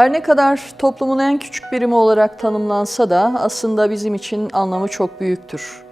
Her ne kadar toplumun en küçük birimi olarak tanımlansa da aslında bizim için anlamı çok büyüktür.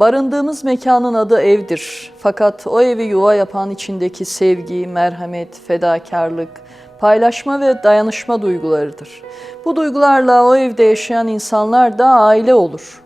Barındığımız mekanın adı evdir. Fakat o evi yuva yapan içindeki sevgi, merhamet, fedakarlık, paylaşma ve dayanışma duygularıdır. Bu duygularla o evde yaşayan insanlar da aile olur.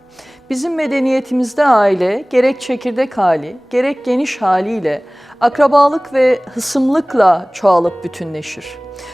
Bizim medeniyetimizde aile gerek çekirdek hali, gerek geniş haliyle akrabalık ve hısımlıkla çoğalıp bütünleşir.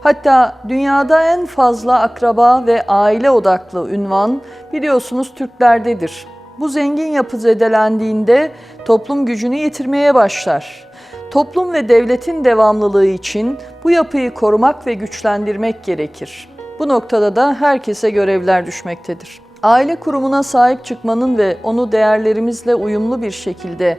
Hatta dünyada en fazla akraba ve aile odaklı ünvan biliyorsunuz Türklerdedir. Bu zengin yapı zedelendiğinde toplum gücünü yitirmeye başlar. Toplum ve devletin devamlılığı için bu yapıyı korumak ve güçlendirmek gerekir. Bu noktada da herkese görevler düşmektedir. Aile kurumuna sahip çıkmanın ve onu değerlerimizle uyumlu bir şekilde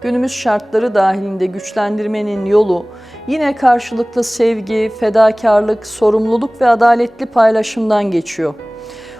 günümüz şartları dahilinde güçlendirmenin yolu yine karşılıklı sevgi, fedakarlık, sorumluluk ve adaletli paylaşımdan geçiyor.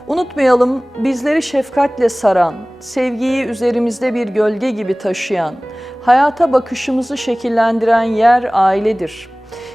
Unutmayalım bizleri şefkatle saran, sevgiyi üzerimizde bir gölge gibi taşıyan, hayata bakışımızı şekillendiren yer ailedir.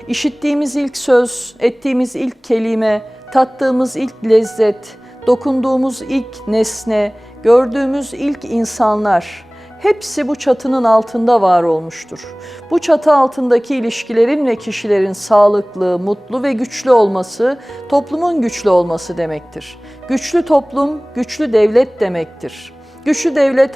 İşittiğimiz ilk söz, ettiğimiz ilk kelime, tattığımız ilk lezzet, dokunduğumuz ilk nesne, gördüğümüz ilk insanlar hepsi bu çatının altında var olmuştur. Bu çatı altındaki ilişkilerin ve kişilerin sağlıklı, mutlu ve güçlü olması toplumun güçlü olması demektir. Güçlü toplum, güçlü devlet demektir. Güçlü devlet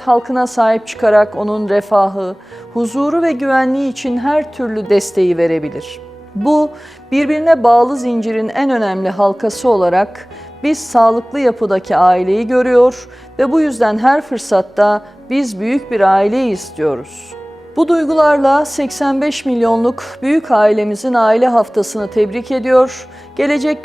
halkına sahip çıkarak onun refahı, huzuru ve güvenliği için her türlü desteği verebilir. Bu birbirine bağlı zincirin en önemli halkası olarak biz sağlıklı yapıdaki aileyi görüyor ve bu yüzden her fırsatta biz büyük bir aileyiz diyoruz. Bu duygularla 85 milyonluk büyük ailemizin aile haftasını tebrik ediyor. Gelecek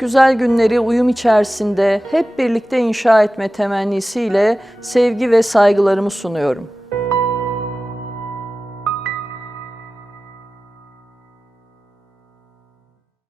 güzel günleri uyum içerisinde hep birlikte inşa etme temennisiyle sevgi ve saygılarımı sunuyorum.